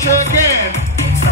culture again.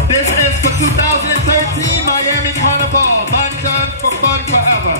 This is for 2013 Miami Carnival. Banjan for fun forever.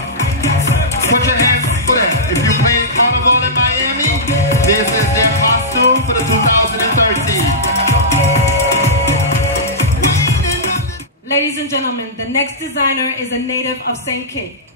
Put your hands for that. If you play Carnival in Miami, this is their costume for the 2013. Ladies and gentlemen, the next designer is a native of St. Kitts,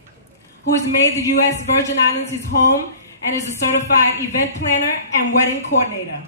who has made the U.S. Virgin Islands his home and is a certified event planner and wedding coordinator.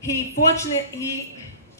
He fortunate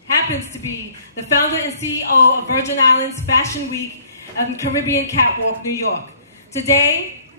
happens to be the founder and CEO of Virgin Islands Fashion Week and Caribbean Catwalk, New York. Today,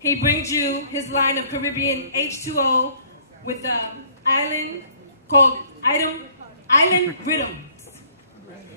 he brings you his line of Caribbean H2O with the island called Item, Island Rhythms.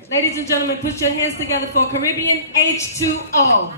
Ladies and gentlemen, put your hands together for Caribbean H2O.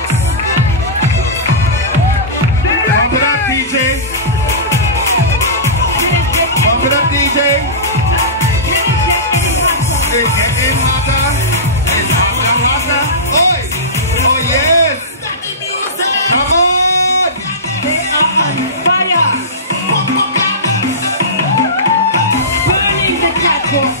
course.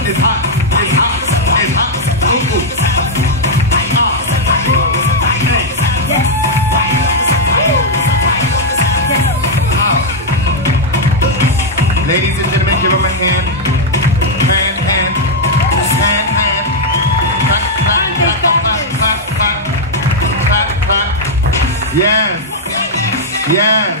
Yes.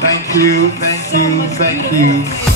Thank you, thank you, thank you.